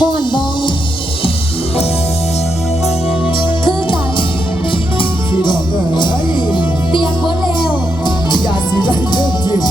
พ่อนบองคือกันพี่น้องเอ้ยเปียกหมดแล้วอย่าสิไล่เลิกยิ้ม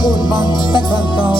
พูดบังแต่ครั้งเก่า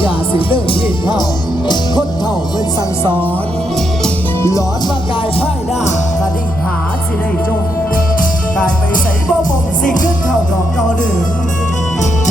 อย่าสิเลิกยิ้มเท่าคนเท่าเป็นสั่งสอนหลอนว่ากายพ่ายหน้าถ้าได้หาสิได้จงกายไปใส่บ่บงสิขึ้นเข้าดอกเก่าเดิม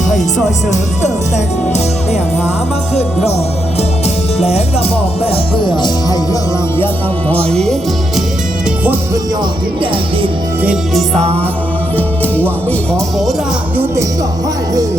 ให้ซอยเสริมเติมแต่งเนี่ยหามาขึ้นรอ แหลงกระบอกแบบเพื่อให้เรื่องลำยาตำถอยคนพื้นยอดถึงแดนดินเป็นอีสานว่ามีของโบราณอยู่ติดกับไพ่ถือ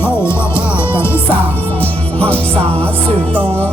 เข้ามาพากันสางหักษาสื่อตอง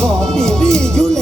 ของดีพี่ยุแล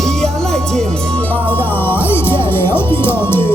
เอียไล่ชิมเบาดายแค่แล้วพี่น้องเอ๋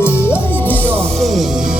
ยพี่น้องเอ๋ย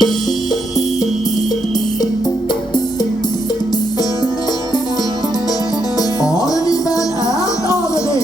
อร์ดีแมนแอนด์ออร์ดี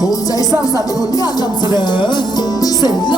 ภูมิใจสร้างสรรค์ผลงานนำเสนอศิล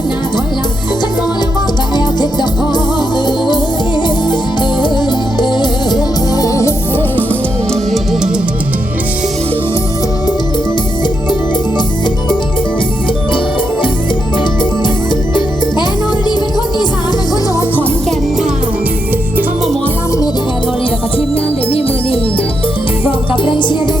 感谢